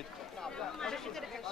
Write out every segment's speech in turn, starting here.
ওটার ভিতরে খাস।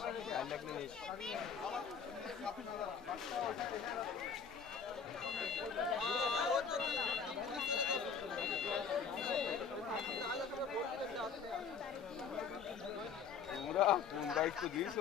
তোমরা কোন দায়িত্ব দিয়েছ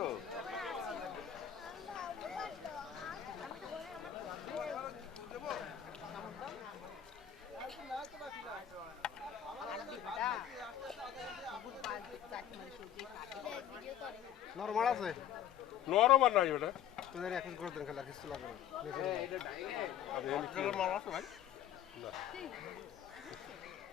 নরমাল আছে? নরম আর নাই ওটা। তোদের এখন করে দেন খেলা কিছু লাগবে আর এমনি কি নরম আছে ভাই?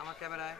আমার ক্যামেরায়।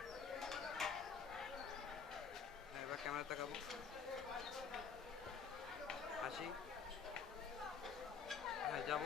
হ্যাঁ, এবার ক্যামেরা তাকাবো। আসি। হ্যাঁ যাব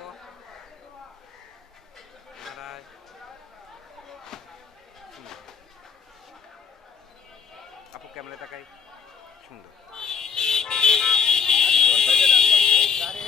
ক্যামেরায় সুন্দর। আপু ক্যামেরা তাকাই সুন্দর আসে আসে আসে দিকে আসে দাঁড়া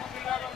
এইভাবে দাঁড়া এইভাবে দাঁড়া।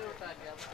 ওই হইল।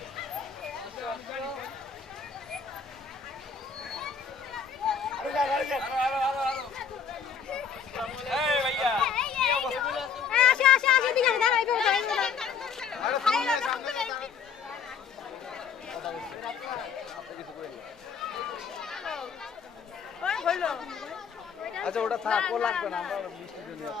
আচ্ছা ওটা থাক ও লাগবে না আমরা মিষ্টি জন্য।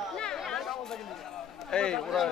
এই ওরা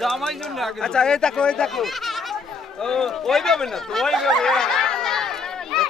জামাই জন্য আগে আচ্ছা এই দেখো এই দেখো ও ওই যাবে না তো ওই যাবে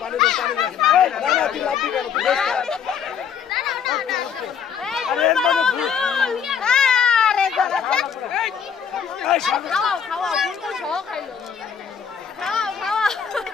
পানি দে পানি দে না না তুই লাভ দিবি না আরে এর মধ্যে ভূত। আরে বাবা। খাওয়াও, খাওয়াও, ভুল করে সহ খাইলো।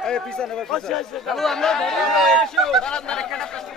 এই পিছনে এবার পিছনে আলু আমরা ধরে হ্যাঁ, আসো আপনার একটা প্রশ্ন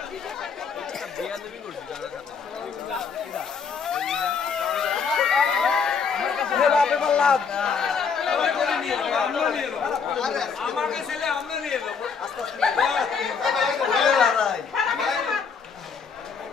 বিয়া দেবি করছি দাদা আমাকে ছেলে আমরা নিয়ে যাব আস্তে আস্তে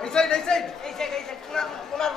এই সাইড এই সাইড এই সাইড এই সাইড কোনার কোনার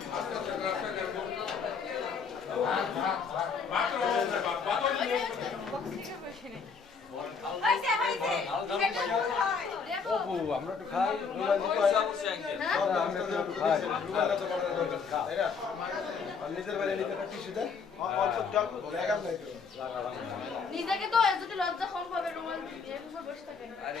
নিজেকে তো যদি লজ্জা কম পাবে রুমাল দিয়ে বসে থাকে আরে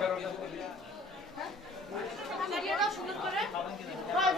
ফেরত হ্যাঁ, বাবা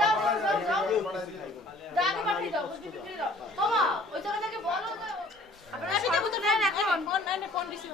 দিছি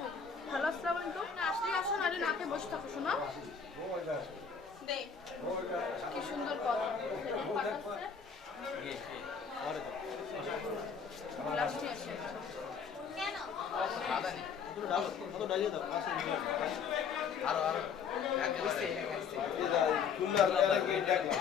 হ্যালো আসসালামু আলাইকুম। আসলে আসো নালে নাকে বসে থাকো শোনো। দে কি সুন্দর কথা পাঠাচ্ছে গ্লাস নিয়ে আসে। কেন খুলনার এলাকায় দেখলাম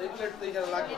এই প্লেট তো এখানে লাগবে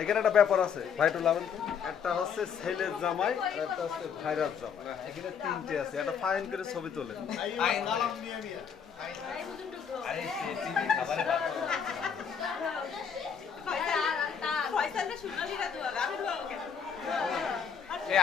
এখানে একটা ব্যাপার আছে ভাইটু লাভেন তো। একটা হচ্ছে ছেলের জামাই আর একটা হচ্ছে ভাইরার জামাই। এখানে তিনটে আছে একটা ফাইন করে ছবি তোলে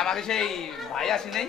আমাকে সেই ভাই আসি নাই।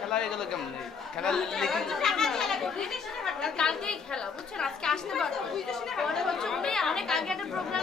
খেলা হয়ে গেল কেমন? খেলা কালকেই খেলা বুঝছেন? আজকে আসতে পারব। অনেক আগে একটা প্রোগ্রামে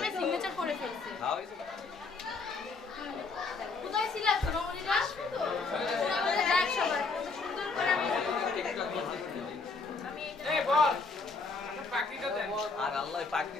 আর আল্লাহ পাখি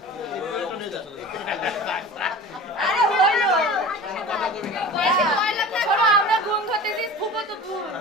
আমরা গুণ করতেছি ফুফাতো বোন।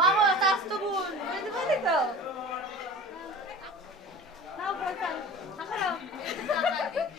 মামা চাস্তো বোন। বুঝতে পারলি তো নাও বলতাম হাঁকারো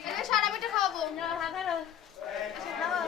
এনে সারা পেটে খাওয়াবো না হাঁকারো নাও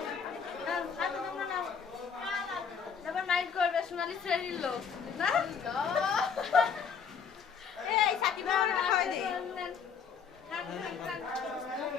নাও হাতে তোমরা নাও তারপর নাইট করবে সোনালি শ্রেণির লোক না এই সাকিব ভাই খাওয়াই দে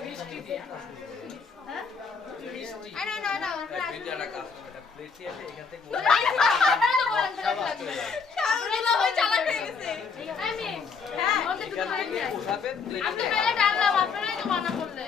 মিষ্টি দিয়ে হ্যাঁ আরে না না করলে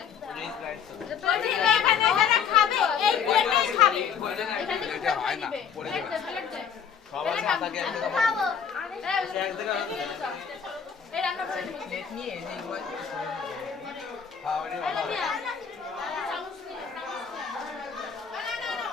বলছি এখানে যারা খাবে এই প্লেটেই খাবে এখানে থেকে হয় না, দিবে পড়ে প্লেট দে, প্লেট দে। সবার প্লেট আন- মাথাকে একটা খাব। এই, এই রান্না করে দিবো। এই লামিয়া, এই চামচ নিয়ে, চামচ নিয়ে। না, না, না, না।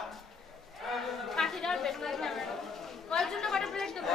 কাঠি দেওয়ার পেট লাগে না। কয়েকজনটা কটা প্লেট দেবো?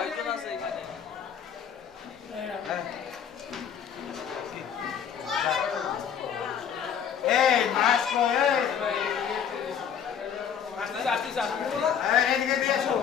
এই মাছ কই এই এই, এদিকে দিয়ে এসো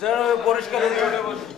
যেন পরিষ্কার হয়ে ওঠে বসে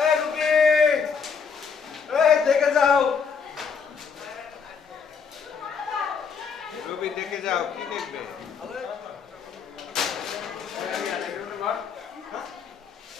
এই রুকি এই দেখে যাও রবি দেখে যাও কি দেখবে আর ভাত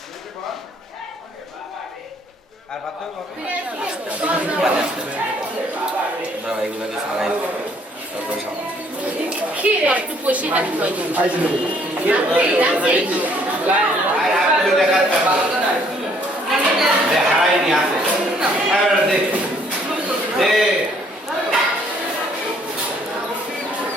দাও ভাত আমরা এগুলোকে ছাড়াই তারপর সামান একটু বসে হাতে খাই হারাইনি আছে দেখ দেখ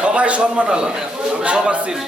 সবাই সম্মান আলা আমি সবার চিনি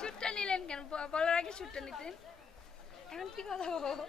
শুটটা নিলেন কেন ব- বলার আগে শুটটা নিতেন এখন কি কথা বলব?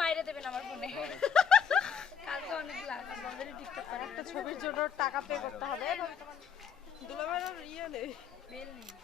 মাইরে দেবেন আমার ফোনে। কালকে অনেক লাগবে বন্ধের টিকটক করা। একটা ছবির জন্য টাকা পে করতে হবে। দুলাভাইয়ের ইয়ে নেই বেল নেই।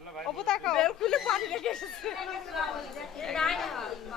অপু তাকাও বেল খুলে পানি এসেছে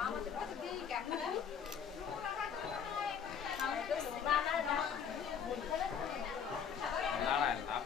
আমাদের কাছে দিই কেন না না লাগে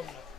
লাগে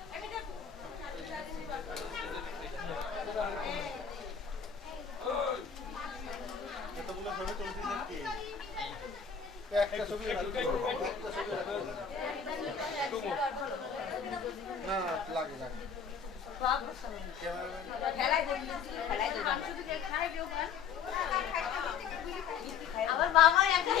আমার বাবা এখানে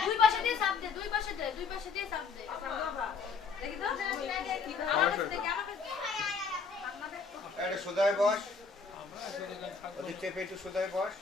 দুই পাশে দিয়ে চাপ দে দুই পাশে দে দুই পাশে দিয়ে চাপ দে। দেখি তো? আমার কাছে একটা সোজায় বস। ওদিক চেপে একটু সোজায় বস।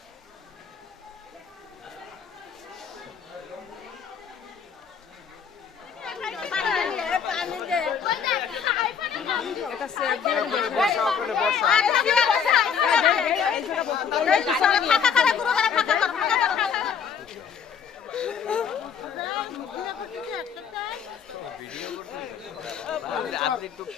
বসা ওখানে বসা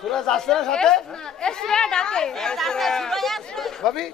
সুরাজ আসছে না সাথে? ভাবি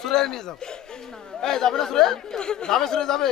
সুরে নিয়ে যাও। এই, যাবে না সুরে যাবে সুরে যাবে।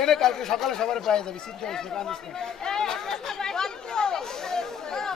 এনে কালকে সকালে সবার পেয়ে যাবি চিন্তা না।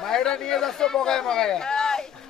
মায়েরা নিয়ে যাচ্ছে, বগায়, মগায়।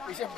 হিসেব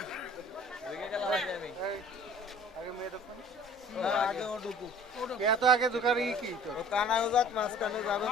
এত আগে দোকান কি তো কানায় যাক মাঝখানে যাবে